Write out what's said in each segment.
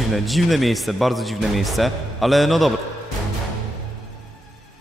dziwne, dziwne miejsce, bardzo dziwne miejsce, ale no dobra.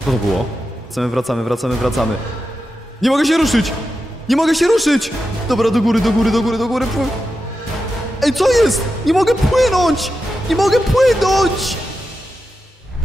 Co to było? Wracamy, wracamy, wracamy, wracamy. Nie mogę się ruszyć! Nie mogę się ruszyć! Dobra, do góry, do góry, do góry, do góry. Pły... Ej, co jest? Nie mogę płynąć! Nie mogę płynąć!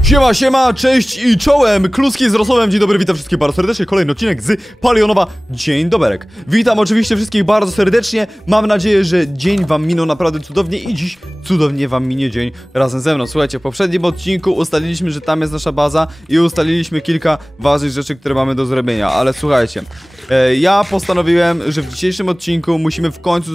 Siema, siema, cześć i czołem! Kluski z Rosołem, dzień dobry, witam wszystkich bardzo serdecznie. Kolejny odcinek z Palionowa. Dzień doberek. Witam oczywiście wszystkich bardzo serdecznie. Mam nadzieję, że dzień wam minął naprawdę cudownie i dziś cudownie wam minie dzień razem ze mną. Słuchajcie, w poprzednim odcinku ustaliliśmy, że tam jest nasza baza i ustaliliśmy kilka ważnych rzeczy, które mamy do zrobienia, ale słuchajcie. E, ja postanowiłem, że w dzisiejszym odcinku musimy w końcu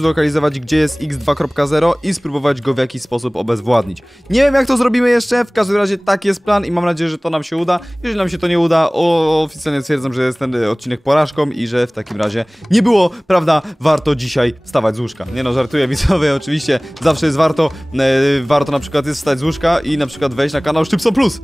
zlokalizować, gdzie jest X2.0 i spróbować go w jakiś sposób obezwładnić. Nie wiem, jak to zrobimy jeszcze, w każdym razie tak jest plan i mam nadzieję, że to nam się uda. Jeżeli nam się to nie uda, oficjalnie stwierdzam, że jest ten odcinek porażką i że w takim razie nie było, prawda, warto dzisiaj wstawać z łóżka. Nie no, żartuję widzowie, oczywiście zawsze jest warto, e, warto na przykład jest wstać z łóżka i na przykład wejść na kanał Szczypson Plus.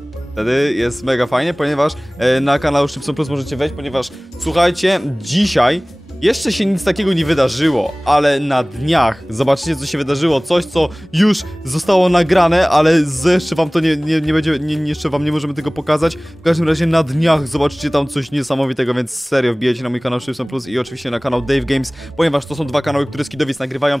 Wtedy jest mega fajnie, ponieważ e, na kanał Szybson Plus możecie wejść, ponieważ słuchajcie, dzisiaj jeszcze się nic takiego nie wydarzyło, ale na dniach zobaczycie co się wydarzyło, coś co już zostało nagrane, ale z- jeszcze wam to nie, nie, nie będzie, nie, jeszcze wam nie możemy tego pokazać. W każdym razie na dniach zobaczycie tam coś niesamowitego, więc serio wbijajcie na mój kanał Szybson Plus i oczywiście na kanał Dave Games, ponieważ to są dwa kanały, które Skidowic nagrywają.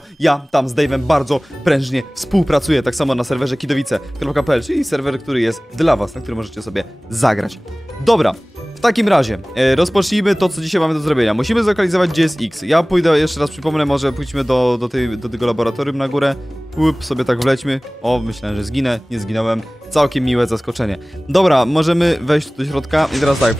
Ja tam z Dave'em bardzo prężnie współpracuję, tak samo na serwerze kidowice.pl, czyli serwer, który jest dla was, na którym możecie sobie zagrać. Dobra, takim razie, e, rozpocznijmy to, co dzisiaj mamy do zrobienia. Musimy zlokalizować, gdzie jest X. Ja pójdę, jeszcze raz przypomnę, może pójdźmy do, do, tej, do tego laboratorium na górę. Łup, sobie tak wlećmy. O, myślałem, że zginę, nie zginąłem. Całkiem miłe zaskoczenie. Dobra, możemy wejść do środka i teraz tak,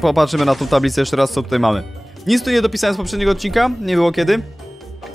popatrzymy na tą tablicę jeszcze raz, co tutaj mamy. Nic tu nie dopisałem z poprzedniego odcinka, nie było kiedy.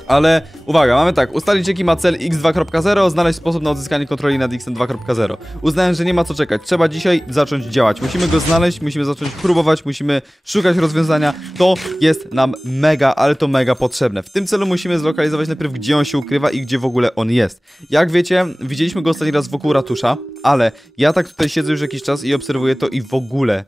Ale uwaga, mamy tak, ustalić jaki ma cel x2.0, znaleźć sposób na odzyskanie kontroli nad x2.0. Uznałem, że nie ma co czekać, trzeba dzisiaj zacząć działać. Musimy go znaleźć, musimy zacząć próbować, musimy szukać rozwiązania. To jest nam mega, ale to mega potrzebne. W tym celu musimy zlokalizować najpierw, gdzie on się ukrywa i gdzie w ogóle on jest. Jak wiecie, widzieliśmy go ostatni raz wokół ratusza, ale ja tak tutaj siedzę już jakiś czas i obserwuję to i w ogóle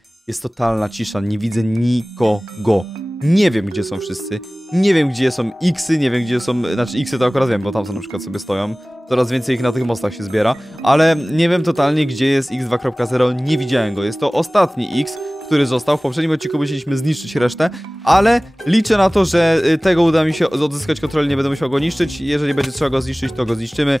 jest totalna cisza, nie widzę nikogo. Nie wiem, gdzie są wszyscy. Nie wiem, gdzie są Xy, nie wiem, gdzie są. Znaczy, Xy to akurat wiem, bo tam są na przykład sobie stoją. Coraz więcej ich na tych mostach się zbiera. Ale nie wiem totalnie, gdzie jest X2.0. Nie widziałem go. Jest to ostatni X, który został. W poprzednim odcinku musieliśmy zniszczyć resztę, ale liczę na to, że y, tego uda mi się odzyskać kontrolę, nie będę musiał go niszczyć. Jeżeli będzie trzeba go zniszczyć, to go zniszczymy.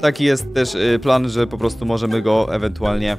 Taki jest też y, plan, że po prostu możemy go ewentualnie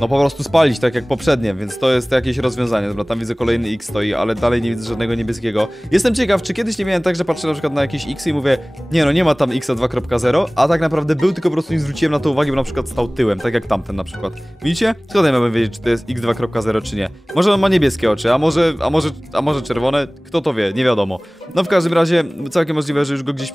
no po prostu spalić, tak jak poprzednie, więc to jest jakieś rozwiązanie. Dobra, tam widzę kolejny X stoi, ale dalej nie widzę żadnego niebieskiego. Jestem ciekaw, czy kiedyś nie miałem tak, że patrzę na przykład na jakieś X i mówię, nie no, nie ma tam Xa 2.0, a tak naprawdę był, tylko po prostu nie zwróciłem na to uwagi, bo na przykład stał tyłem, tak jak tamten na przykład. Widzicie? Skąd ja miałbym wiedzieć, czy to jest X 2.0, czy nie? Może on ma niebieskie oczy, a może, a może, a może czerwone? Kto to wie, nie wiadomo. No w każdym razie, całkiem możliwe, że już go gdzieś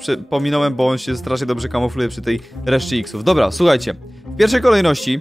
pominąłem, bo on się strasznie dobrze kamufluje przy tej reszcie Xów. Dobra, słuchajcie. W pierwszej kolejności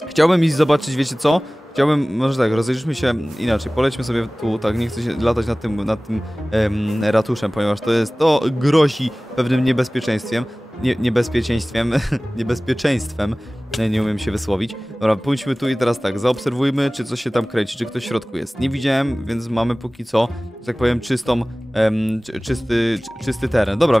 Chciałbym iść zobaczyć, wiecie co? Chciałbym, może tak, rozejrzyjmy się inaczej, polećmy sobie tu, tak, nie chcę się latać nad tym, nad tym em, ratuszem, ponieważ to jest, to grozi pewnym niebezpieczeństwem, nie, niebezpieczeństwem, niebezpieczeństwem, nie, nie umiem się wysłowić. Dobra, pójdźmy tu i teraz tak, zaobserwujmy, czy coś się tam kręci, czy ktoś w środku jest. Nie widziałem, więc mamy póki co, że tak powiem, czystą, em, czy- czysty, czy- czysty teren. Dobra,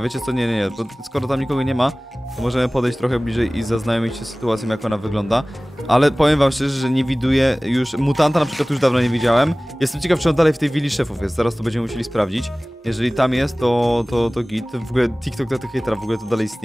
wiecie co, nie, nie, nie, bo skoro tam nikogo nie ma, to możemy podejść trochę bliżej i zaznajomić się z sytuacją, jak ona wygląda. Ale powiem wam szczerze, że nie widuję już, mutanta na przykład już dawno nie widziałem. Jestem ciekaw, czy on dalej w tej willi szefów jest, zaraz to będziemy musieli sprawdzić. Jeżeli tam jest, to, to, to git. W ogóle TikTok dla tych hejtera w ogóle to dalej istnieje.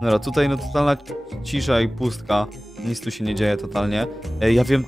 Dobra, tutaj no totalna cisza i pustka. Nic tu się nie dzieje totalnie. E, ja wiem,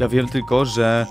ja wiem tylko, że...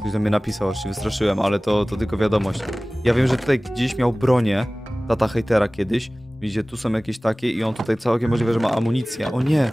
Ktoś do mnie napisał, się wystraszyłem, ale to, to tylko wiadomość. Ja wiem, że tutaj gdzieś miał bronię, tata hejtera kiedyś. Widzicie, tu są jakieś takie i on tutaj całkiem możliwe, że ma amunicję. O nie!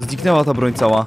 Zniknęła ta broń cała.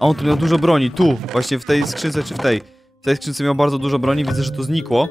A on tu miał dużo broni, tu, właśnie w tej skrzynce czy w tej. W tej skrzynce miał bardzo dużo broni, widzę, że to znikło.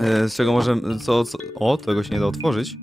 E, z czego możemy, co, co, o, tego się nie da otworzyć.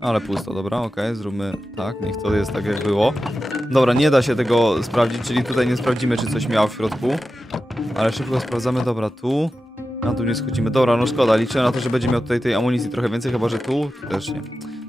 Ale pusto, dobra, okej, zróbmy tak, niech to jest tak jak było. Dobra, nie da się tego sprawdzić, czyli tutaj nie sprawdzimy, czy coś miał w środku. Ale szybko sprawdzamy, dobra, tu. Na tu nie schodzimy. Dobra, no szkoda, liczę na to, że będzie miał tutaj tej amunicji trochę więcej, chyba że tu też nie.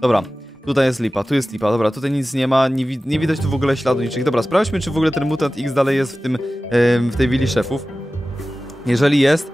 Dobra, tutaj jest lipa, tu jest lipa, dobra, tutaj nic nie ma, nie, wi nie widać tu w ogóle śladu niczych. Dobra, sprawdźmy, czy w ogóle ten mutant X dalej jest w tym, em, w tej willi szefów. Jeżeli jest,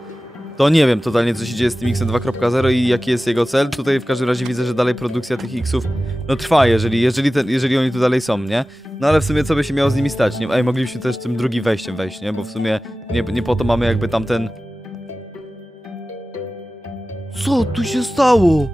to nie wiem totalnie co się dzieje z tym X 2.0 i jaki jest jego cel. Tutaj w każdym razie widzę, że dalej produkcja tych Xów no trwa, jeżeli, jeżeli, ten, jeżeli oni tu dalej są, nie? No ale w sumie co by się miało z nimi stać, nie? Ej, moglibyśmy też tym drugim wejściem wejść, nie? Bo w sumie nie, nie po to mamy jakby tamten... Co tu się stało?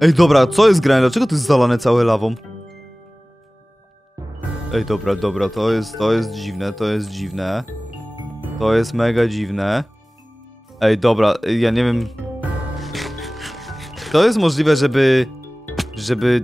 Ej, dobra, co jest grane? Dlaczego to jest zalane całe lawą? Ej, dobra, dobra, to jest, to jest dziwne, to jest dziwne. To jest mega dziwne. Ej, dobra, ja nie wiem... To jest możliwe, żeby... Żeby...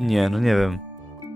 Nie, no nie wiem.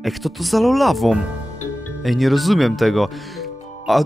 Ej, kto to zalał lawą? Ej, nie rozumiem tego. A...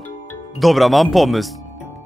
Dobra, mam pomysł.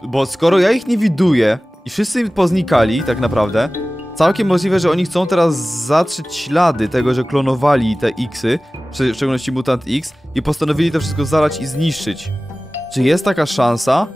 Bo skoro ja ich nie widuję i wszyscy poznikali, tak naprawdę, całkiem możliwe, że oni chcą teraz zatrzeć ślady tego, że klonowali te Xy, w szczególności Mutant X, i postanowili to wszystko zalać i zniszczyć. Czy jest taka szansa?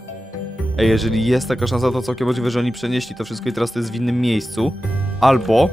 Ej, jeżeli jest taka szansa, to całkiem możliwe, że oni przenieśli to wszystko i teraz to jest w innym miejscu. Albo...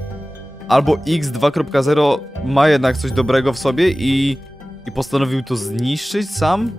Albo X 2.0 ma jednak coś dobrego w sobie i... I postanowił to zniszczyć sam?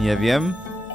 Nie wiem.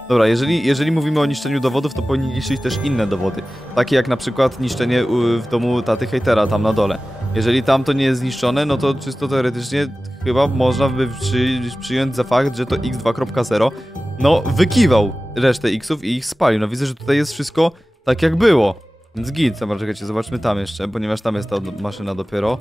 Dobra, jeżeli, jeżeli mówimy o niszczeniu dowodów, to powinni niszczyć też inne dowody. Takie jak na przykład niszczenie y, w domu taty hejtera tam na dole. Jeżeli tam to nie jest zniszczone, no to czysto teoretycznie chyba można by przy, przyjąć za fakt, że to X 2.0 no wykiwał resztę Xów i ich spalił. No widzę, że tutaj jest wszystko tak jak było. Więc git, dobra, czekajcie, zobaczmy tam jeszcze, ponieważ tam jest ta maszyna dopiero.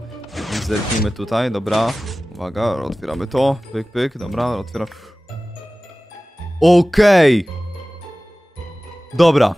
Zerknijmy tutaj, dobra. Uwaga, otwieramy to, pyk, pyk, dobra, otwieram. Okej! Okay. Dobra.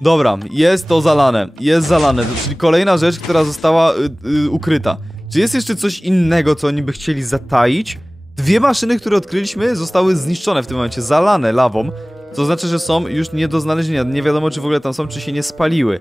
Dobra, jest to zalane, jest zalane, czyli kolejna rzecz, która została y, y, ukryta. Czy jest jeszcze coś innego, co oni by chcieli zataić? Dwie maszyny, które odkryliśmy, zostały zniszczone w tym momencie, zalane lawą. To znaczy, że są już nie do znalezienia. Nie wiadomo, czy w ogóle tam są, czy się nie spaliły.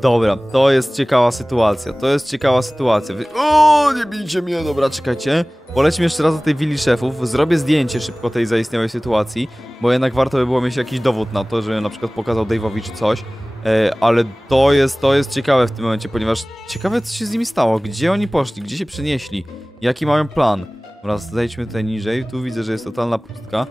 Dobra, to jest ciekawa sytuacja. To jest ciekawa sytuacja. Wy... O, nie bijcie mnie, dobra, czekajcie. Polecimy jeszcze raz do tej willi szefów. Zrobię zdjęcie szybko tej zaistniałej sytuacji, bo jednak warto by było mieć jakiś dowód na to, że na przykład pokazał Dave'owi czy coś. E, ale to jest, to jest ciekawe w tym momencie, ponieważ ciekawe co się z nimi stało. Gdzie oni poszli? Gdzie się przenieśli? Jaki mają plan? Dobra, zejdźmy tutaj niżej. Tu widzę, że jest totalna pustka.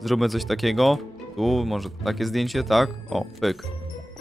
Zróbmy coś takiego. Tu może takie zdjęcie, tak? O, pyk.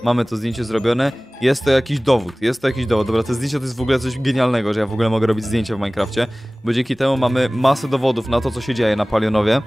Mamy to zdjęcie zrobione. Jest to jakiś dowód, jest to jakiś dowód. Dobra, to zdjęcie to jest w ogóle coś genialnego, że ja w ogóle mogę robić zdjęcia w Minecrafcie, bo dzięki temu mamy masę dowodów na to, co się dzieje na Palionowie.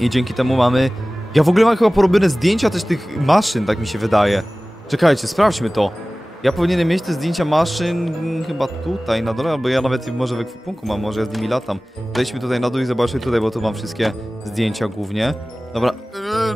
I dzięki temu mamy... Ja w ogóle mam chyba porobione zdjęcia też tych maszyn, tak mi się wydaje. Czekajcie, sprawdźmy to. Ja powinienem mieć te zdjęcia maszyn chyba tutaj na dole, albo ja nawet może w ekwipunku mam, może ja z nimi latam. Zejdźmy tutaj na dół i zobaczmy tutaj, bo tu mam wszystkie zdjęcia głównie. Dobra,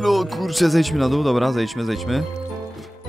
no kurczę, zejdźmy na dół, dobra, zejdźmy, zejdźmy.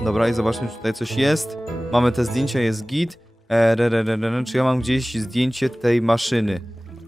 Dobra, i zobaczmy, czy tutaj coś jest. Mamy te zdjęcia, jest git. E, re, re, re, czy ja mam gdzieś zdjęcie tej maszyny?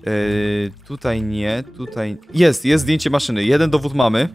E, tutaj nie, tutaj... Jest, jest zdjęcie maszyny. Jeden dowód mamy.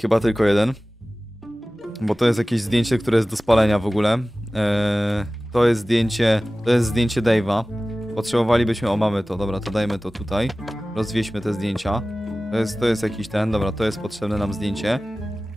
Chyba tylko jeden. Bo to jest jakieś zdjęcie, które jest do spalenia w ogóle. Eee, to jest zdjęcie, to jest zdjęcie Dave'a. Potrzebowalibyśmy, o mamy to, dobra, to dajmy to tutaj. Rozwieźmy te zdjęcia. To jest, to jest jakiś ten, dobra, to jest potrzebne nam zdjęcie.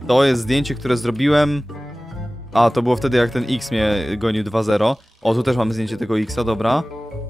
To jest zdjęcie, które zrobiłem... A, to było wtedy jak ten X mnie gonił 2-0. O, tu też mamy zdjęcie tego Xa, dobra.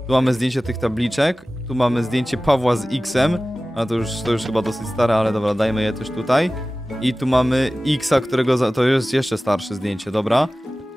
Tu mamy zdjęcie tych tabliczek. Tu mamy zdjęcie Pawła z Xem. A to już, to już chyba dosyć stare, ale dobra, dajmy je też tutaj. I tu mamy Xa, którego... Za... To jest jeszcze starsze zdjęcie, dobra.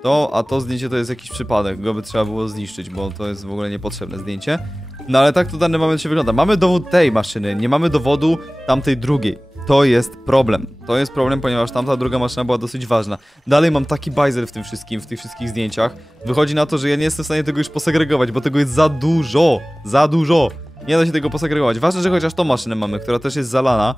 To, a to zdjęcie to jest jakiś przypadek, go by trzeba było zniszczyć, bo to jest w ogóle niepotrzebne zdjęcie. No ale tak to dany moment się wygląda. Mamy dowód tej maszyny, nie mamy dowodu tamtej drugiej. To jest problem. To jest problem, ponieważ tamta druga maszyna była dosyć ważna. Dalej mam taki bajzel w tym wszystkim, w tych wszystkich zdjęciach. Wychodzi na to, że ja nie jestem w stanie tego już posegregować, bo tego jest za dużo. Za dużo. Nie da się tego posegregować. Ważne, że chociaż tą maszynę mamy, która też jest zalana.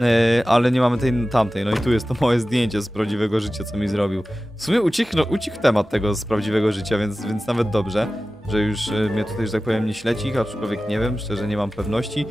Yy, ale nie mamy tej tamtej. No i tu jest to małe zdjęcie z prawdziwego życia, co mi zrobił. W sumie ucichł, no, temat tego z prawdziwego życia, więc, więc nawet dobrze, że już yy, mnie tutaj, że tak powiem, nie śledzi, aczkolwiek nie wiem, szczerze nie mam pewności.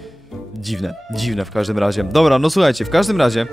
Dziwne, dziwne w każdym razie. Dobra, no słuchajcie, w każdym razie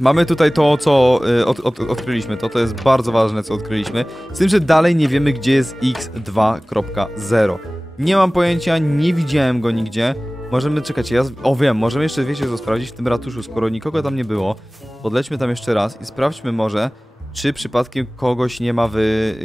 Mamy tutaj to, co y, od, od, odkryliśmy, to to jest bardzo ważne, co odkryliśmy. Z tym, że dalej nie wiemy, gdzie jest X2.0. Nie mam pojęcia, nie widziałem go nigdzie. Możemy, czekać, ja, o wiem, możemy jeszcze, wiecie co sprawdzić w tym ratuszu, skoro nikogo tam nie było. Podlećmy tam jeszcze raz i sprawdźmy może, czy przypadkiem kogoś nie ma w...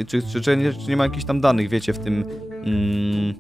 Czy, czy, czy, nie, czy nie ma jakichś tam danych, wiecie, w tym... Mm,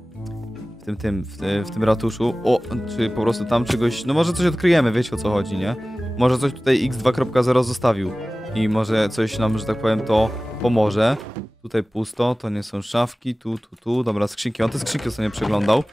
tym, tym, w, w tym ratuszu. O, czy po prostu tam czegoś, no może coś odkryjemy, wiecie o co chodzi, nie? Może coś tutaj x2.0 zostawił i może coś nam, że tak powiem, to pomoże. Tutaj pusto, to nie są szafki, tu, tu, tu, dobra, skrzynki, on te skrzynki sobie przeglądał.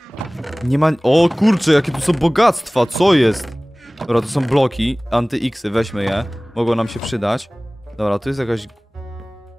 Nie ma, o kurczę, jakie tu są bogactwa, co jest? Dobra, to są bloki, anty-xy, weźmy je, mogą nam się przydać. Dobra, tu jest jakaś...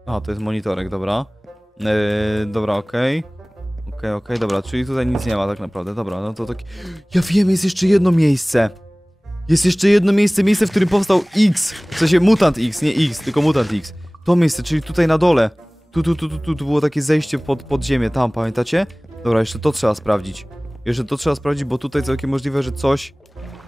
A, to jest monitorek, dobra. Yy, dobra, okej. Okej, okej, dobra, czyli tutaj nic nie ma tak naprawdę, dobra, no to taki... Ja wiem, jest jeszcze jedno miejsce! Jest jeszcze jedno miejsce, miejsce, w którym powstał X! W sensie Mutant X, nie X, tylko Mutant X. To miejsce, czyli tutaj na dole. Tu, tu, tu, tu, tu, tu było takie zejście pod, pod ziemię, tam, pamiętacie? Dobra, jeszcze to trzeba sprawdzić. Jeszcze to trzeba sprawdzić, bo tutaj całkiem możliwe, że coś...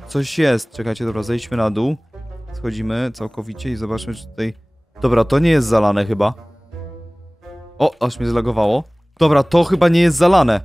Coś jest. Czekajcie, dobra, zejdźmy na dół. Schodzimy całkowicie i zobaczmy, czy tutaj... Dobra, to nie jest zalane chyba. O, aż mnie zlagowało. Dobra, to chyba nie jest zalane.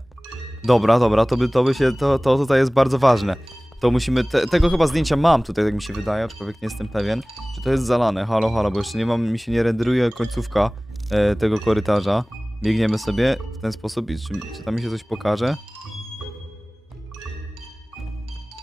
Dobra, dobra, to by, to by się, to, to tutaj jest bardzo ważne. To musimy, te, tego chyba zdjęcia mam tutaj, tak mi się wydaje, aczkolwiek nie jestem pewien, czy to jest zalane. Halo, halo, bo jeszcze nie mam, mi się nie renderuje końcówka e, tego korytarza. Biegniemy sobie w ten sposób i czy, czy tam mi się coś pokaże?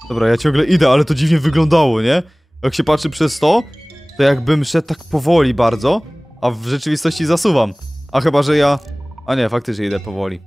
Dobra, ja ciągle idę, ale to dziwnie wyglądało, nie? Jak się patrzy przez to, to jakbym szedł tak powoli bardzo, a w rzeczywistości zasuwam. A chyba, że ja... A nie, faktycznie idę powoli.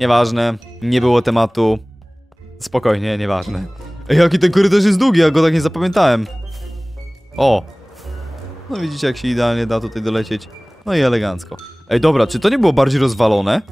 Nieważne, nie było tematu. Spokojnie, nieważne. Ej, jaki ten korytarz jest długi, ja go tak nie zapamiętałem. O! No widzicie, jak się idealnie da tutaj dolecieć. No i elegancko. Ej, dobra, czy to nie było bardziej rozwalone?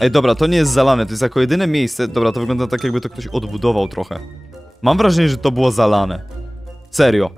Ej, dobra, to nie jest zalane, to jest jako jedyne miejsce... Dobra, to wygląda tak, jakby to ktoś odbudował trochę. Mam wrażenie, że to było zalane. Serio.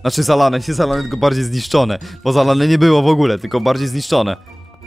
Znaczy zalane, nie zalane, tylko bardziej zniszczone. Bo zalane nie było w ogóle, tylko bardziej zniszczone.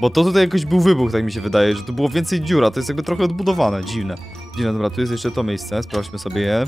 Bo to tutaj jakoś był wybuch, tak mi się wydaje, że tu było więcej dziura, to jest jakby trochę odbudowane, dziwne. Dziwne, dobra, tu jest jeszcze to miejsce, sprawdźmy sobie je.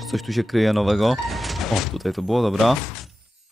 Czy coś tu się kryje nowego? O, tutaj to było, dobra.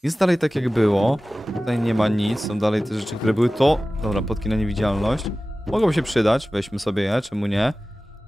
Jest dalej tak jak było. Tutaj nie ma nic, są dalej te rzeczy, które były. To, dobra, podki na niewidzialność. Mogą się przydać, weźmy sobie je, czemu nie?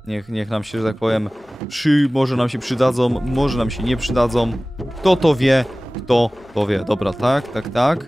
Niech, niech nam się, że tak powiem, przy, może nam się przydadzą, może nam się nie przydadzą. Kto to wie, kto to wie. Dobra, tak, tak, tak.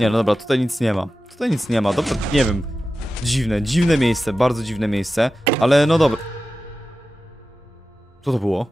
Nie, no dobra, tutaj nic nie ma. Tutaj nic nie ma, dobra, nie wiem. Dziwne, dziwne miejsce, bardzo dziwne miejsce, ale no dobra. Co to było?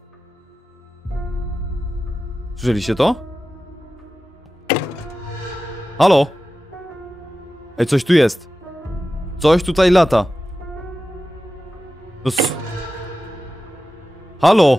Słyszeliście to? Halo? Ej, coś tu jest. Coś tutaj lata. No Halo?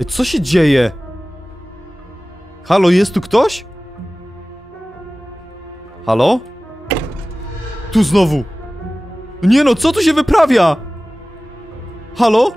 Ej, co się dzieje? Halo, jest tu ktoś? Halo? Tu znowu! No Nie no, co tu się wyprawia? Halo?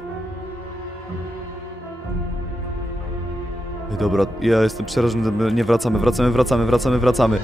Dobra, ja jestem przerażony, nie wracamy, wracamy, wracamy, wracamy, wracamy.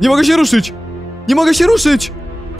Nie mogę się ruszyć! Nie mogę się ruszyć!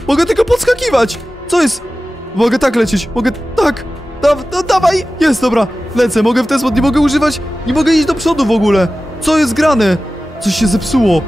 Mogę tylko podskakiwać! Co jest? Mogę tak lecieć, mogę tak! Da, da, dawaj! Jest, dobra, lecę, mogę w ten sposób, nie mogę używać, nie mogę iść do przodu w ogóle! Co jest grane? Coś się zepsuło!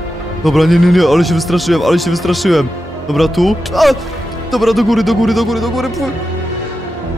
Dobra, nie, nie, nie, ale się wystraszyłem, ale się wystraszyłem. Dobra, tu. A! Dobra, do góry, do góry, do góry, do góry. Pły...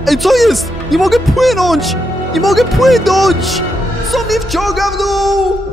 Ej, co jest? Nie mogę płynąć! Nie mogę płynąć! Co mnie wciąga w dół?